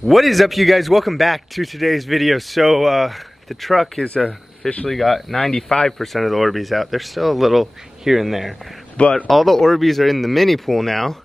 What is up you guys? Welcome back to today's video. So uh, the truck is officially got 95% of the Orbeez out. There's still a little here and there. But all the Orbeez are in the mini pool now.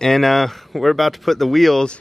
And uh, we're about to put the wheels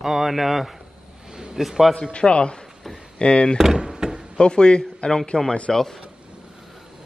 on uh, this plastic trough. And hopefully I don't kill myself.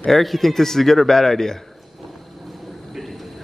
Eric, you think this is a good or bad idea?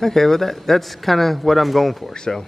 Okay, well that, that's kind of what I'm going for, so.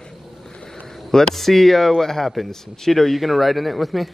Let's see uh, what happens. Cheeto, you gonna ride in it with me?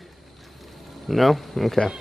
No? Okay.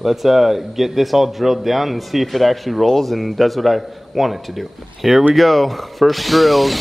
Let's uh, get this all drilled down and see if it actually rolls and does what I want it to do. Here we go, first drills.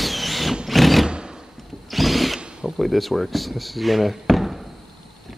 Hopefully this works. This is gonna,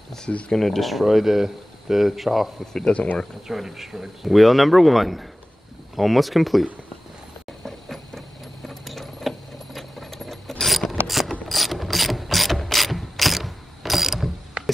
this is gonna destroy the, the trough if it doesn't work. It's already destroyed. Wheel number one, almost complete.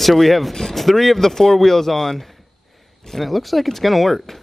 So we have three of the four wheels on and it looks like it's gonna work.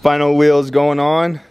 Final wheels going on.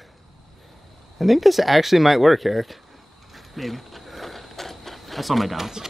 I think this actually might work, Eric. Maybe. I saw my doubts.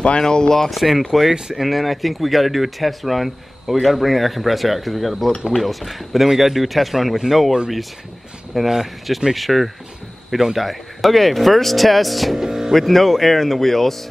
Final locks in place and then I think we gotta do a test run. Well, we gotta bring the air compressor out because we gotta blow up the wheels. But then we gotta do a test run with no Orbeez and uh, just make sure we don't die. Okay, first test with no air in the wheels.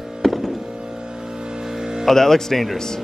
Oh, that looks dangerous.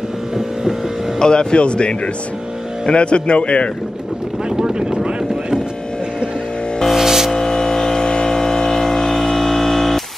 Oh, that feels dangerous. And that's with no air. Might work in the driveway.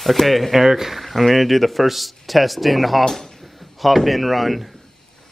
Okay, Eric, I'm gonna do the first test in hop, hop in run.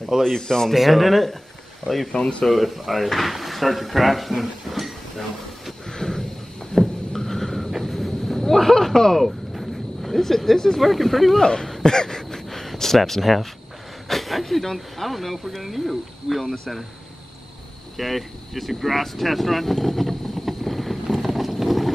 I'll let you film. Stand so, in it? I'll let you film so if I start to crash, then no. Whoa! This is, this is working pretty well. Snaps in half. I actually don't, I don't know if we're gonna need a wheel in the center. Okay, just a grass test run.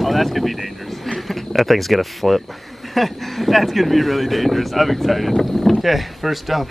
Oh, that's gonna be dangerous. That thing's gonna flip. that's gonna be really dangerous. I'm excited. Okay, first dump.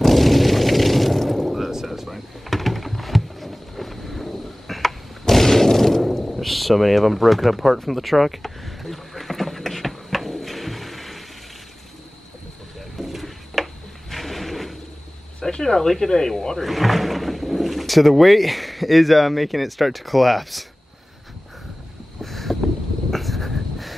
Oh, that was satisfying. There's so many of them broken apart from the truck. Actually not leaking any water. So the weight is uh, making it start to collapse.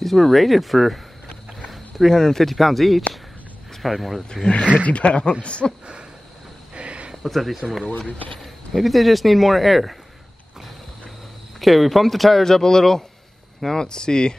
These were rated for 350 pounds each. It's probably more than 350 pounds. What's that be similar to Orbeez? Maybe they just need more air. Okay, we pumped the tires up a little. Now let's see.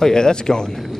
Oh yeah, that's going.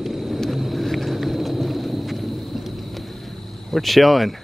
We're chilling.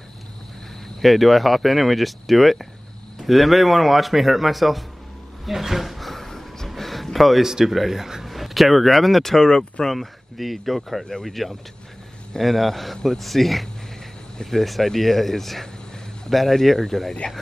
Okay, do I hop in and we just do it? Does anybody want to watch me hurt myself? Yeah, sure. Probably a stupid idea. Okay, we're grabbing the tow rope from the go-kart that we jumped. And uh, let's see if this idea is a bad idea or a good idea.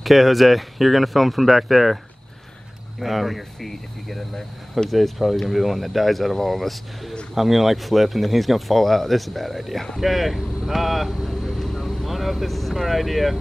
Okay, Jose, you're gonna film from back there. You might Um, burn your feet if you get in there. Jose is probably gonna be the one that dies out of all of us. I'm gonna like flip and then he's gonna fall out. This is a bad idea. Okay, uh, I don't know if this is a smart idea,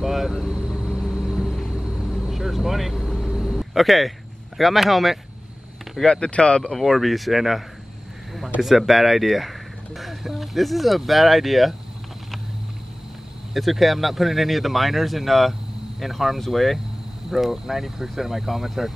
but sure it's funny. Okay, I got my helmet. We got the tub of Orbeez and uh, this is a bad idea. this is a bad idea. It's okay, I'm not putting any of the minors in uh, in harm's way. Bro, 90% of my comments are,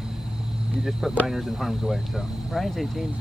you just put minors in harm's way, so. Ryan's 18.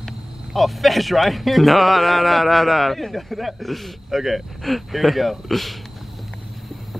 Oh, fish, Ryan. No, no, no, no, I no. didn't know that. Okay, here we go.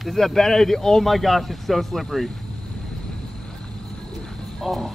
This is a bad idea. Oh my gosh, it's so slippery. Oh,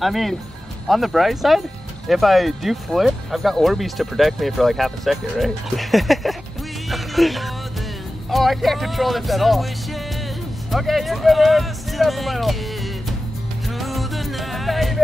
I mean, on the bright side, if I do flip, I've got Orbeez to protect me for like half a second, right? oh, I can't control this at all. Okay, you're good, Ed. Speed up a little. Just a tiny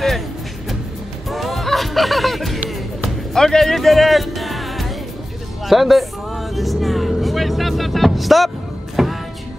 bit. Oh. Okay, you're good, Eric. Send it. Oh, wait, stop, stop, stop. Stop!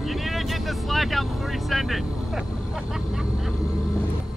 You need to get the slack out before you send it.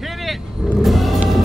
Hit it.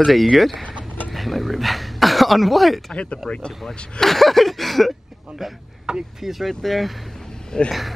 Jose, you good? My rib. On what? I hit the brake too much. On that big piece right there.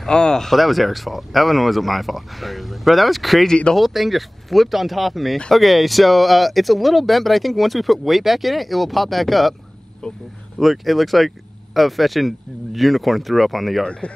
Oh. Well, that was Eric's fault. That one wasn't my fault. Sorry, Bro, that was crazy. The whole thing just flipped on top of me. Okay, so uh, it's a little bent, but I think once we put weight back in it, it will pop back up. Hopefully. Look, it looks like a fetching unicorn threw up on the yard.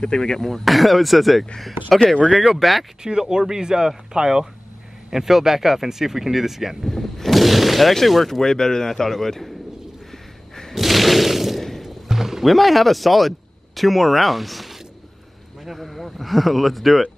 Good thing we get more. that was so sick. Okay, we're gonna go back to the Orbeez uh, pile and fill it back up and see if we can do this again. That actually worked way better than I thought it would. We might have a solid two more rounds. Might have one more. Let's do it.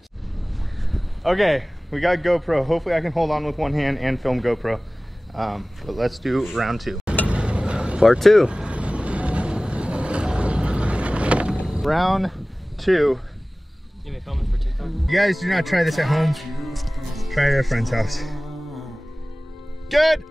Okay, we got GoPro. Hopefully I can hold on with one hand and film GoPro. Um, but let's do round two. Part two. Round two. You film for TikTok. You guys do not try this at home. Try it at a friend's house. Good.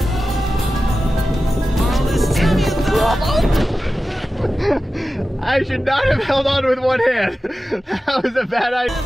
I should not have held on with one hand. That was a bad idea.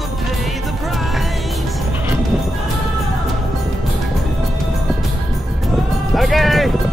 Okay.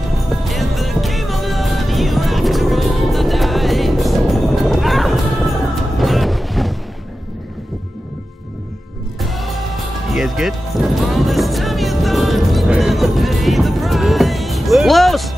Price. Close!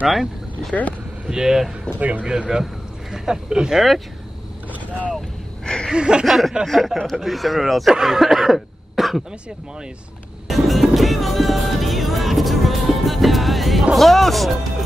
Ryan, you sure? Yeah, I think I'm good, bro. Eric? No. At least everyone else is good. Let me see if Monty's. In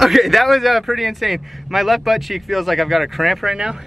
Okay, that was uh, pretty insane. My left butt cheek feels like I've got a cramp right now.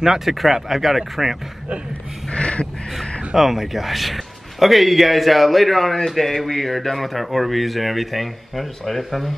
Not to crap, I've got a cramp. oh my gosh. Okay, you guys, uh, later on in the day, we are done with our Orbeez and everything. Can I just light it for me?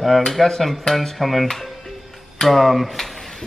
Uh, we got some friends coming from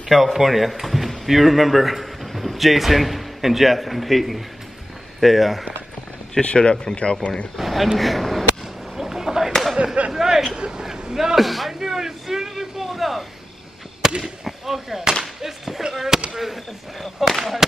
California. If you remember Jason and Jeff and Peyton, they uh, just showed up from California. Right. No, I knew it as soon as we pulled up. Okay, it's too early for this. Oh my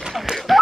god.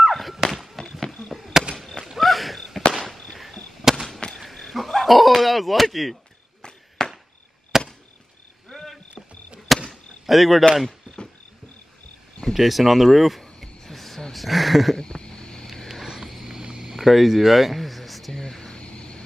Oh, that was lucky. I think we're done. Jason on the roof. Crazy, right? Jesus, dude.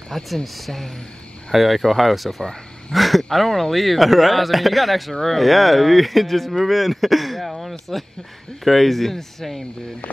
That's insane. How do you like Ohio so far? I don't want to leave. to be Right? honest. I mean, you got extra room. yeah, you know we can just move in. Yeah, honestly. It's Crazy. insane, dude.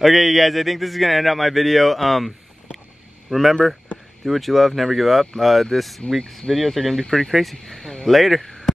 Okay, you guys, I think this is gonna end up my video. Um, remember, do what you love, never give up. Uh, this week's videos are gonna be pretty crazy. Later.